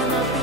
I'll